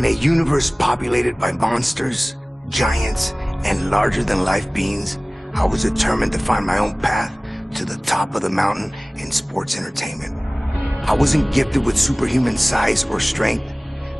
In a universe populated by monsters, giants, and larger than life beings, I was determined to find my own path to the top of the mountain in sports entertainment. I wasn't gifted with superhuman size or strength,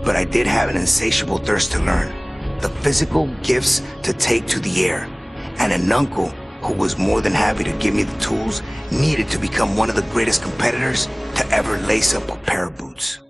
but I did have an insatiable thirst to learn, the physical gifts to take to the air, and an uncle who was more than happy to give me the tools needed to become one of the greatest competitors to ever lace up a pair of boots.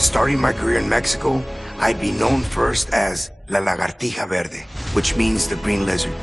Starting my career in Mexico, I'd be known first as La Lagartija Verde, which means the green lizard,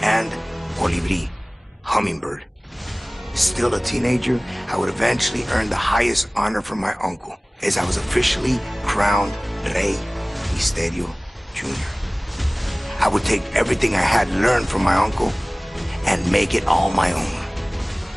and Colibri, hummingbird. Still a teenager, I would eventually earn the highest honor from my uncle, as I was officially crowned Rey Mysterio Jr. I would take everything I had learned from my uncle and make it all my own.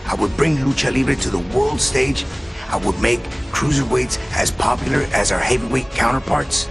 I would bring Lucha Libre to the world stage. I would make cruiserweights as popular as our heavyweight counterparts.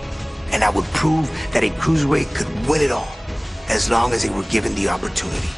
And I would prove that a cruiserweight could win it all as long as they were given the opportunity.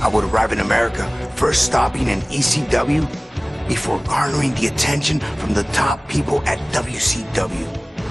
I would arrive in America, first stopping in ECW before garnering the attention from the top people at WCW,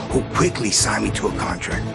who quickly signed me to a contract.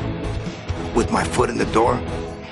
With my foot in the door,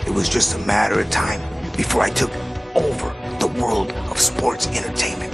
it was just a matter of time before I took over the world of sports entertainment.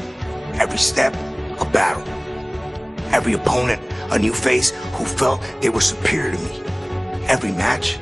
Every step, a battle. Every opponent, a new face who felt they were superior to me. Every match,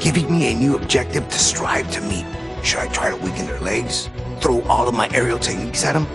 giving me a new objective to strive to meet. Should I try to weaken their legs? Throw all of my aerial techniques at them?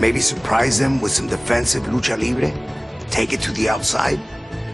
Maybe surprise them with some defensive lucha libre? Take it to the outside?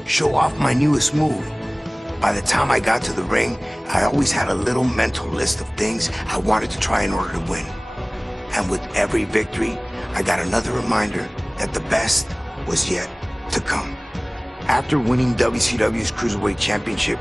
Show off my newest move? By the time I got to the ring, I always had a little mental list of things I wanted to try in order to win. And with every victory, I got another reminder that the best was yet to come. After winning WCW's Cruiserweight Championship,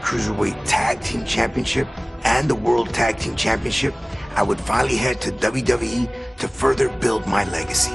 Cruiserweight Tag Team Championship, and the World Tag Team Championship, I would finally head to WWE to further build my legacy.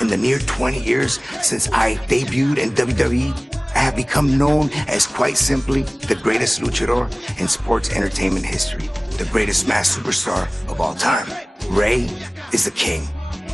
In the near 20 years since I debuted in WWE, have become known as quite simply the greatest luchador in sports entertainment history, the greatest mass superstar of all time. Rey is the king,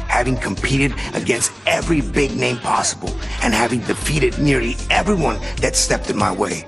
having competed against every big name possible and having defeated nearly everyone that stepped in my way.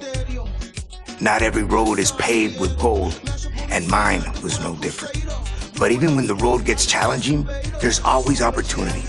Not every road is paved with gold, and mine was no different. But even when the road gets challenging, there's always opportunity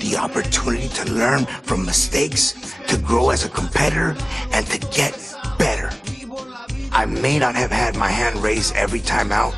the opportunity to learn from mistakes, to grow as a competitor, and to get better. I may not have had my hand raised every time out,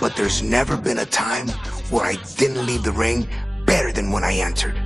but there's never been a time where I didn't leave the ring better than when I entered.